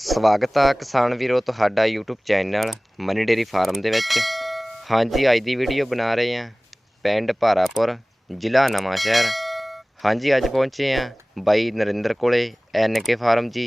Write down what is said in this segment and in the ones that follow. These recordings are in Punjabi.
ਸਵਾਗਤ ਆ ਕਿਸਾਨ ਵੀਰੋ ਤੁਹਾਡਾ YouTube channel Mani dairy farm ਦੇ ਵਿੱਚ। ਹਾਂਜੀ, ਅੱਜ ਦੀ ਵੀਡੀਓ ਬਣਾ ਰਹੇ ਆ ਪਿੰਡ ਭਾਰਾਪੁਰ, ਜ਼ਿਲ੍ਹਾ ਨਵਾਂ ਸ਼ਹਿਰ। ਹਾਂਜੀ, ਅੱਜ ਪਹੁੰਚੇ ਆ ਬਾਈ ਨਰਿੰਦਰ ਕੋਲੇ ਐਨਕੇ ਫਾਰਮ ਜੀ।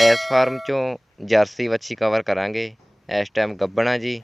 ਇਸ ਫਾਰਮ ਚੋਂ ਜਰਸੀ ਵੱਛੀ ਕਵਰ ਕਰਾਂਗੇ। ਇਸ ਟਾਈਮ ਗੱਬਣਾ ਜੀ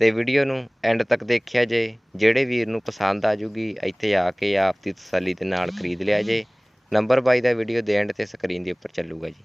ਤੇ ਵੀਡੀਓ ਨੂੰ ਐਂਡ ਤੱਕ ਦੇਖਿਆ ਜੇ। ਜਿਹੜੇ ਵੀਰ ਨੂੰ ਪਸੰਦ ਆ ਜੂਗੀ, ਇੱਥੇ ਆ ਕੇ ਆਪ ਦੀ ਤਸੱਲੀ ਦੇ ਨਾਲ ਖਰੀਦ ਲਿਆ ਜੇ। ਨੰਬਰ ਬਾਈ ਦਾ ਵੀਡੀਓ ਦੇ ਐਂਡ ਤੇ ਸਕਰੀਨ ਦੇ ਉੱਪਰ ਚੱਲੂਗਾ ਜੀ।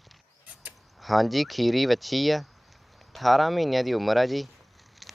ਹਾਂਜੀ ਖੀਰੀ ਵੱਛੀ ਆ। 18 ਮਹੀਨਿਆਂ ਦੀ ਉਮਰ ਆ ਜੀ।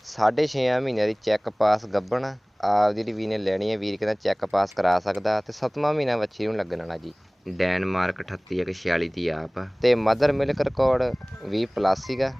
6.5 ਮਹੀਨਿਆਂ ਦੀ ਚੈੱਕ ਪਾਸ ਗੱਭਣ ਆ। ਆਪ ਜਿਹੜੀ ਵੀ ਨੇ ਲੈਣੀ ਹੈ ਵੀਰ ਕਹਿੰਦਾ ਚੈੱਕ ਪਾਸ ਕਰਾ ਸਕਦਾ ਤੇ 7ਵਾਂ ਮਹੀਨਾ ਵੱਛੀ ਨੂੰ ਲੱਗਣ ਵਾਲਾ ਜੀ। ਡੈਨਮਾਰਕ 3846 ਦੀ ਆਪ। ਤੇ ਮਦਰ ਮਿਲਕ ਰਿਕਾਰਡ 20 ਪਲੱਸ ਸੀਗਾ।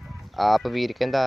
ਆਪ ਵੀਰ ਕਹਿੰਦਾ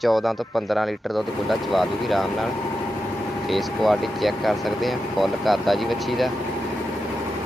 14 ਤੋਂ 15 ਲੀਟਰ ਦੁੱਧ ਖੁੱਲਾ ਚਵਾ ਦੂਗੀ ਆਰਾਮ ਨਾਲ। ਫੇਸ ਕੁਆਲਿਟੀ ਚੈੱਕ ਕਰ ਸਕਦੇ ਆ ਫੁੱਲ ਕਰਦਾ ਜੀ ਵੱਛੀ ਦਾ।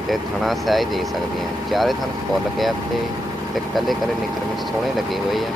ਤੇ ਥਣਾ ਸਹਿਜ ਦੇ ਸਕਦੇ ਆ। ਚਾਰੇ ਥਣ ਫੁੱਲ ਕੈਪ ਤੇ ਤੇ ਕੱਲੇ ਕੱਲੇ ਨਿਕਰ ਵਿੱਚ ਸੋਹਣੇ ਲੱਗੇ ਹੋਏ ਆ।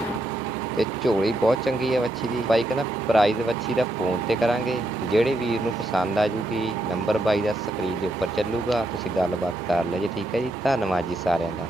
ਤੇ ਝੋਲੀ ਬਹੁਤ ਚੰਗੀ ਆ ਵੱਛੀ ਦੀ। ਬਾਈ ਕਹਿੰਦਾ ਪ੍ਰਾਈਜ਼ ਵੱਛੀ ਦਾ ਫੋਨ ਤੇ ਕਰਾਂਗੇ। ਜਿਹੜੇ ਵੀਰ ਨੂੰ ਪਸੰਦ ਆ ਜੂਗੀ ਨੰਬਰ ਬਾਈ ਦਾ ਸਕਰੀਨ ਦੇ ਉੱਪਰ ਚੱਲੂਗਾ। ਤੁਸੀਂ ਗੱਲਬਾਤ ਕਰ ਲਿਓ ਜੀ, ਠੀਕ ਹੈ ਜੀ? ਧੰਨਵਾਦ ਜੀ ਸਾਰਿਆਂ ਦਾ।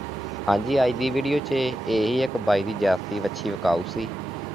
ਹਾਂਜੀ, ਅੱਜ ਦੀ ਵੀਡੀਓ 'ਚ ਇਹੀ ਇੱਕ ਬਾਈ ਦੀ ਜਾਤੀ ਵੱਛੀ ਵਿਕਾਊ ਸੀ।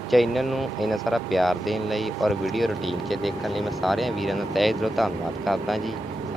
ਚੈਨਲ ਨੂੰ ਇੰਨਾ ਸਾਰਾ ਪਿਆਰ ਦੇਣ ਲਈ ਔਰ ਵੀਡੀਓ ਰੁਟੀਨ 'ਚ ਦੇਖਣ ਲਈ ਮੈਂ ਸਾਰਿਆਂ ਵੀਰਾਂ ਦਾ ਤਹਿ ਦਿਲੋਂ ਧੰਨਵਾਦ ਕਰਦਾ ਜੀ।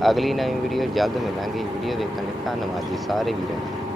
ਅਗਲੀ ਨਵੀਂ ਵੀਡੀਓ ਜਲਦ ਮਿਲਾਂਗੇ। ਵੀਡੀਓ ਦੇਖਣ ਲਈ ਧੰਨਵਾਦ ਜੀ ਸਾਰੇ ਵੀਰਾਂ ਦਾ।